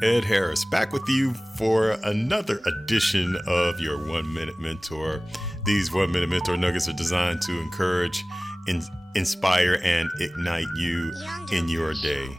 Ed Harris, back with you for another edition of your One Minute Mentor. These One Minute Mentor nuggets are designed to encourage, in, inspire, and ignite you in your day.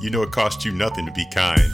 You know, it costs you nothing to be kind.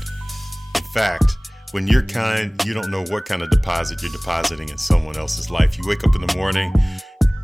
In fact, when you're kind, you don't know what kind of deposit you're depositing in someone else's life. You wake up in the morning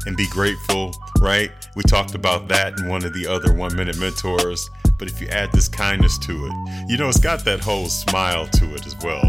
and be grateful, right? We talked about that in one of the other one minute mentors. But if you add this kindness to it, you know, it's got that whole smile to it as well.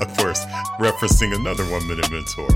Of course, referencing another one minute mentor.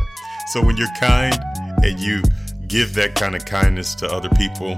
So when you're kind and you give that kind of kindness to other people,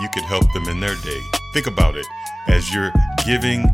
you could help them in their day. Think about it as you're giving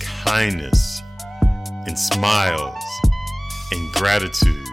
kindness and smiles and gratitude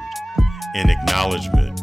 and acknowledgement.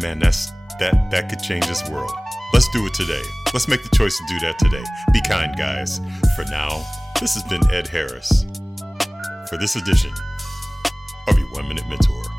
Man, that's that that could change this world. Let's do it today. Let's make the choice to do that today. Be kind, guys. For now, this has been Ed Harris for this edition of your One Minute Mentor.